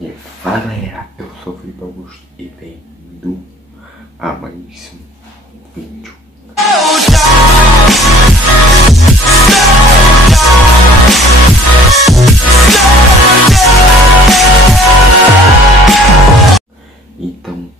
E fala galera, eu sou o Felipe Augusto e bem-vindo a mais um vídeo. Então,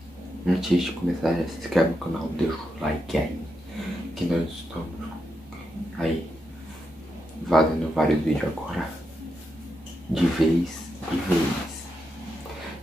antes de começar, já se inscreve no canal, deixa o like aí, que nós estamos aí fazendo vários vídeos agora, de vez, de vez.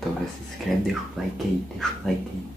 Então se inscreve, deixa o like aí, deixa o like aí.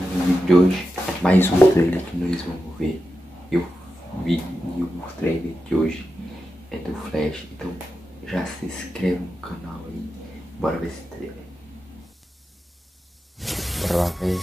No vídeo de hoje, mais um trailer que nós vamos ver. Eu vi e o trailer de hoje é do Flash, então já se inscreve no canal aí. Bora ver esse trailer. Bora lá ver.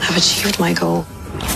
I've achieved my goal.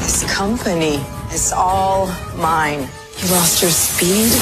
This company is all mine. You lost your speed?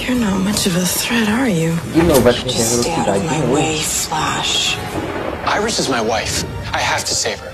You're not much of a threat, are you? You know better than a Just stay out of my way, Flash. Iris is my wife. I have to save her.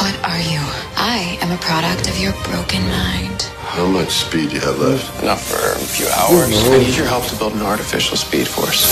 What are you? I am a product of your broken mind. How much speed do you have left? Enough for a few hours. I need your help to build an artificial speed force.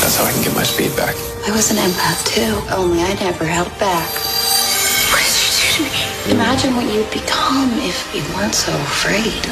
That's how I can get my speed back. I was an empath too, only I never held back. Imagine what you'd become if you weren't so afraid.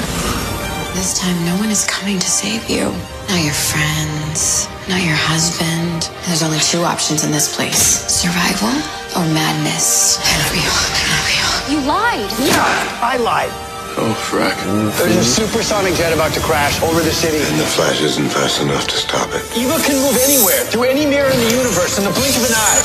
This time, no one is coming to save you. Not your friends, not your husband. There's only two options in this place survival or madness. Ariel, Ariel. You lied. Yeah, I lied. Oh, frack. There's a supersonic jet about to crash over the city. And the Flash isn't fast enough to stop it. Eva can move anywhere, through any mirror in the universe, in the blink of an eye.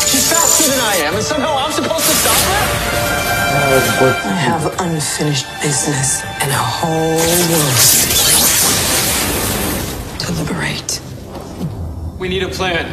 I have unfinished business and a whole world to liberate. We need a plan.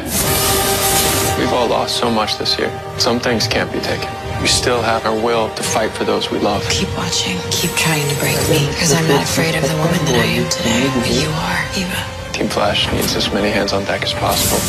We've all lost so much this year. Some things can't be taken. We still have our will to fight for those we love. Keep watching. Keep trying to break me. Because I'm not afraid of the woman that I am today. But you are, Eva. Team Flash needs as many hands on deck as possible.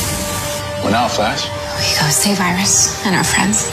Well, now, Flash. We go save Iris and our friends.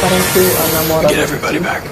Parece a namorada. get everybody back.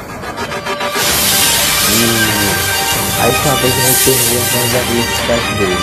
Aí talvez vai perder mais a velocidade dele.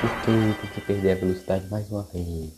Porque tem que perder a velocidade mais uma vez.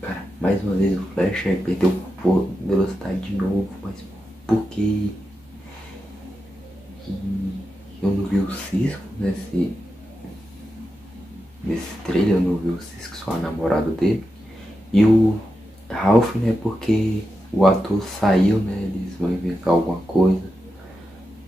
Cara, mais uma vez o Flash aí perdeu velocidade de novo, mas por que que eu não vi o Cisco nesse nesse trailer, eu não vi o Cisco, só a namorada dele. E o Ralph, né, porque o ator saiu, né, eles vão inventar alguma coisa,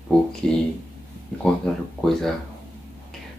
porque encontraram coisa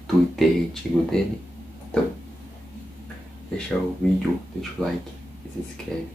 Twitter antigo dele. Então, deixa o vídeo, deixa o like, se inscreve.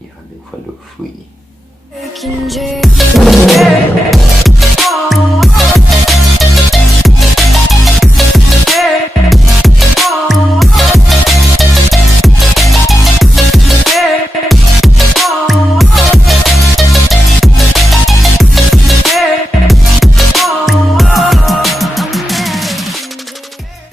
E valeu, falou, fui.